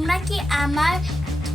তোমরা কি আমার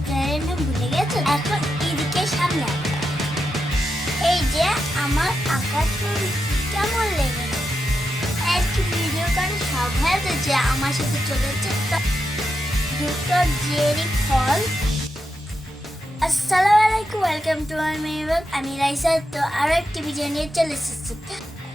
চ্যানেলের ভুলে গেছো? এখন এদিকে সামনে এই যে আমার ছবি কেমন লেগেছে একটি ভিডিও কারণ সব হয়েছে যে আমার সাথে চলেছে দুটো জেরি ফল। আসসালামু আলাইকুম ওয়েলকাম টু মাই মেয়ে আমি রাইসা, তো আরও একটি ভিডিও নিয়ে চলে এসেছি।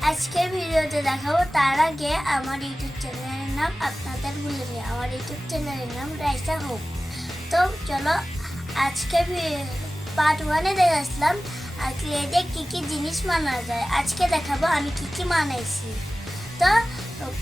আজকের ভিডিওতে দেখাবো তার আগে আমার ইউটিউব চ্যানেলের নাম আপনাদের ভুলে নিই। আমার ইউটিউব চ্যানেলের নাম রাইসা হোক। তো চলো, আজকে পার্ট ওয়ানে দেখে আসলাম আর ক্লেডে কী কী জিনিস মানা যায়। আজকে দেখাবো আমি কী কী মানাইছি। তো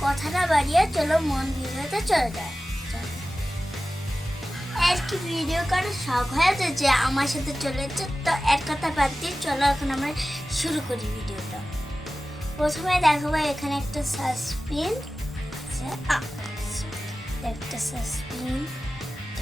কথা না বাড়িয়ে চলো, মন ভিডিওতে চলে যায় চলো। আর কি ভিডিও করার শখ হয়েছে যে আমার সাথে চলেছে তো এক কথা বাদ দিয়ে চলো, এখন আমরা শুরু করি ভিডিওটা প্রথমে দেখাবো এখানে একটা সাসপেন একটা সাসপেন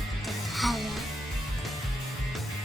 একটা থালা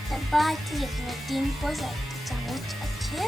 তারপর কি এখানে ডিম পোজ একটা চামচ আছে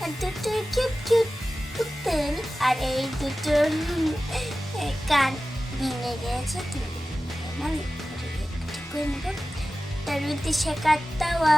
আর দুটো কিউট কিউট পুতুল আর এই দুটো কান ভেঙে গেছে তুলে মানে ঠিক করে নেব তার উদ্দেশ্যে কাটতাওয়া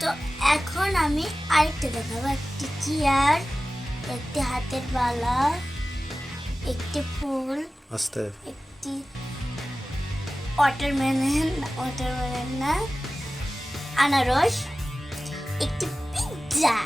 তো এখন আমি আরেকটা দেখাবো একটি চেয়ার একটি হাতের বালা একটি ফুল আস্তে। একটি ওয়াটারমেলন ওয়াটারমেলন না আনারস একটি পিৎজা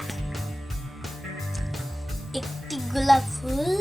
একটি গোলাপ ফুল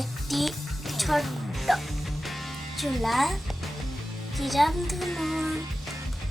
একটি ছোট্ট চুলা কিরাম ধরুন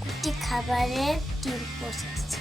একটি খাবারের টিম বসেছে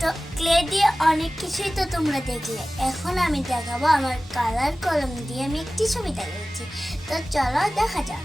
তো ক্লে দিয়ে অনেক কিছুই তো তোমরা দেখলে। এখন আমি দেখাবো আমার কালার কলম দিয়ে আমি একটি ছবি দেখাচ্ছি। তো চলো দেখা যাক।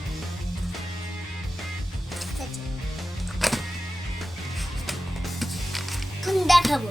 এখন দেখাবো।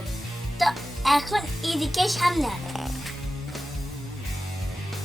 তো এখন এদিকে সামনে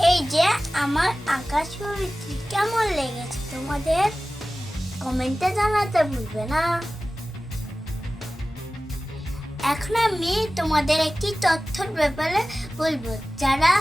এই যে আমার আঁকা ছবিটি কেমন লেগেছে তোমাদের? কমেন্টে জানাতে ভুলবে না। এখন আমি তোমাদের একটি তথ্যর ব্যাপারে বলব। যারা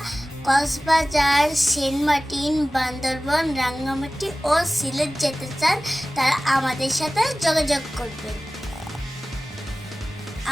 কক্সবাজার, সেন্ট মার্টিন, বান্দরবন, রাঙ্গামাটি ও সিলেট যেতে চান, তারা আমাদের সাথে যোগাযোগ করবেন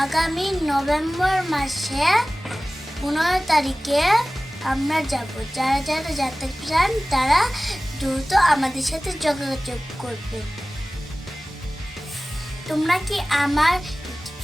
আগামী নভেম্বর মাসে পনেরো তারিখে আমরা যাব। যারা যারা যেতে চান, তারা দ্রুত আমাদের সাথে যোগাযোগ করবে। তোমরা কি আমার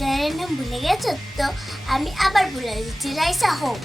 চ্যানেলের নাম ভুলে গেছো তো? আমি আবার বলে দিচ্ছি, রাইসা হোক।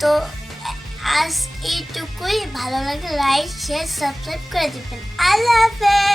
তো, আজ এইটুকুই। ভালো লাগে লাইক শেয়ার সাবস্ক্রাইব করে দেবেন। আল্লাহ হাফেজ!